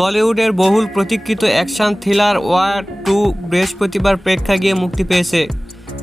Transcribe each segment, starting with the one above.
বলিউডের বহুল প্রতীক্ষিত অ্যাকশন থ্রিলার ওয়ার টু বৃহস্পতিবার প্রেক্ষাগৃহে মুক্তি পেয়েছে।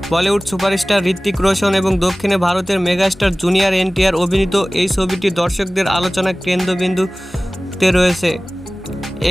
বলিউড সুপারস্টার ঋত্বিক রোশন এবং দক্ষিণে ভারতের মেগাস্টার জুনিয়র এনটিআর অভিনীত এই ছবিটি দর্শকদের আলোচনার কেন্দ্রবিন্দুতে রয়েছে।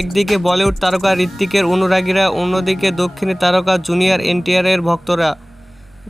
একদিকে বলিউড তারকা ঋত্বিকের অনুরাগীরা, অন্যদিকে দক্ষিণে তারকা জুনিয়র এনটিআরের ভক্তরা।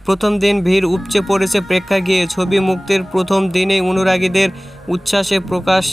প্রথম দিন ভিড় উপচে পড়েছে প্রেক্ষাগৃহে, ছবি মুক্তির প্রথম দিনেই অনুরাগীদের উচ্ছ্বাসে প্রকাশ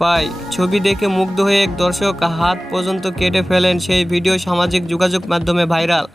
পায়। ছবি দেখে মুগ্ধ হয়ে এক দর্শক হাত পর্যন্ত কেটে ফেলেন সেই ভিডিও সামাজিক যোগাযোগ মাধ্যমে ভাইরাল।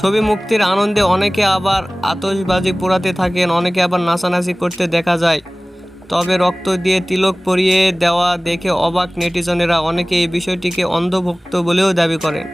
ছবি মুক্তির আনন্দে অনেকে আবার আতশবাজি পোড়াতে থাকেন, অনেকে আবার নাচানাচি করতে দেখা যায়। তবে রক্ত দিয়ে তিলক পরিয়ে দেওয়া দেখে অবাক নেটিজনেরা অনেকে এই বিষয়টিকে অন্ধভক্ত বলেও দাবি করেন।